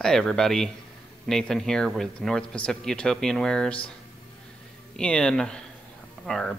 Hi everybody, Nathan here with North Pacific Utopian Wares. In our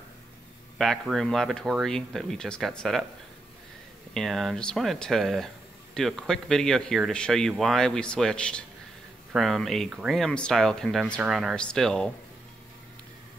back room laboratory that we just got set up. And just wanted to do a quick video here to show you why we switched from a Graham style condenser on our still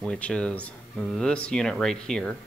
which is this unit right here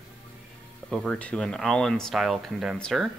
over to an Allihn style condenser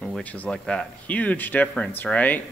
which is like that. Huge difference, right?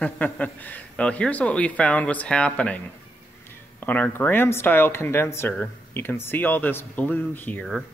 well, here's what we found was happening. On our Graham style condenser, you can see all this blue here.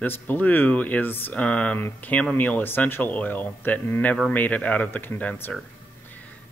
This blue is um, chamomile essential oil that never made it out of the condenser.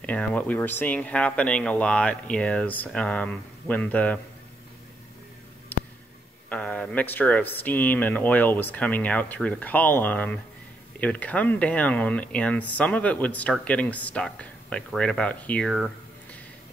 And what we were seeing happening a lot is um, when the uh, mixture of steam and oil was coming out through the column, it would come down and some of it would start getting stuck, like right about here.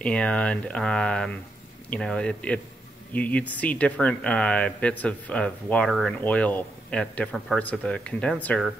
And, um, you know, it, it you, would see different uh, bits of, of water and oil at different parts of the condenser,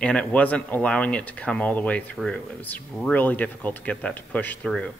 and it wasn't allowing it to come all the way through. It was really difficult to get that to push through.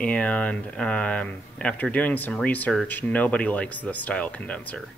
And um, after doing some research, nobody likes this style condenser.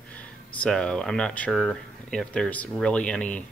So I'm not sure if there's really any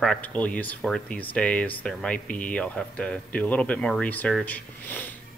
practical use for it these days. There might be. I'll have to do a little bit more research.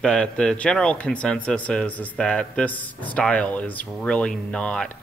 But the general consensus is, is that this style is really not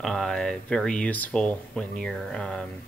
uh, very useful when you're um,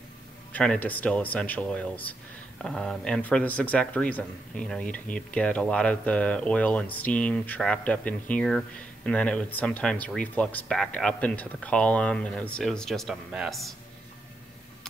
trying to distill essential oils. Um, and for this exact reason, you know, you'd, you'd get a lot of the oil and steam trapped up in here, and then it would sometimes reflux back up into the column, and it was, it was just a mess.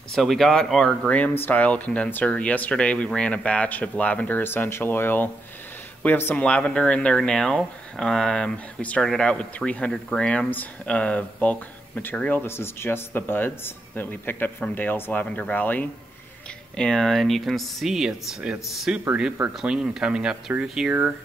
So we got our Graham style condenser. Yesterday we ran a batch of lavender essential oil. We have some lavender in there now. Um, we started out with 300 grams of bulk material. This is just the buds that we picked up from Dale's Lavender Valley. And you can see it's, it's super duper clean coming up through here.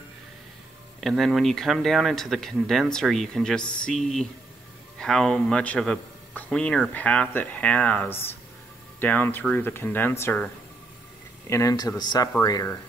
And then when you come down into the condenser, you can just see how much of a cleaner path it has down through the condenser and into the separator.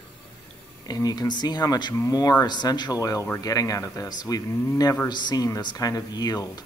And you can see how much more essential oil we're getting out of this. We've never seen this kind of yield.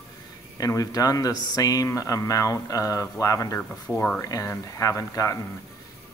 And we've done the same amount of lavender before and haven't gotten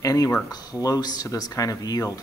anywhere close to this kind of yield.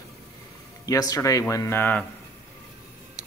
Yesterday when uh,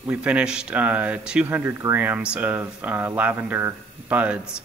we finished uh, 200 grams of uh, lavender buds,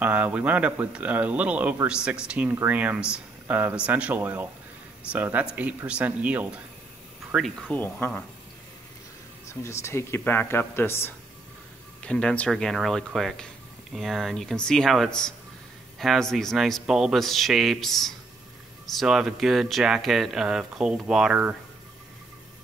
uh, we wound up with a little over 16 grams of essential oil. So that's 8% yield. Pretty cool, huh? So let me just take you back up this condenser again really quick. And you can see how it's has these nice bulbous shapes. Still have a good jacket of cold water,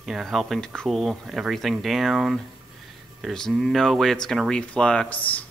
you know, helping to cool everything down. There's no way it's going to reflux.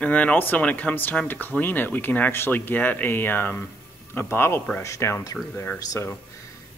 And then also when it comes time to clean it, we can actually get a, um, a bottle brush down through there. So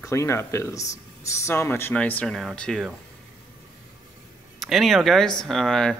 cleanup is so much nicer now too. Anyhow guys, uh,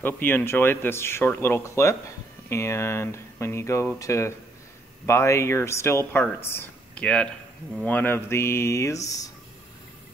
hope you enjoyed this short little clip. And when you go to buy your still parts, get one of these,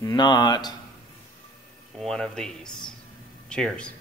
not one of these. Cheers.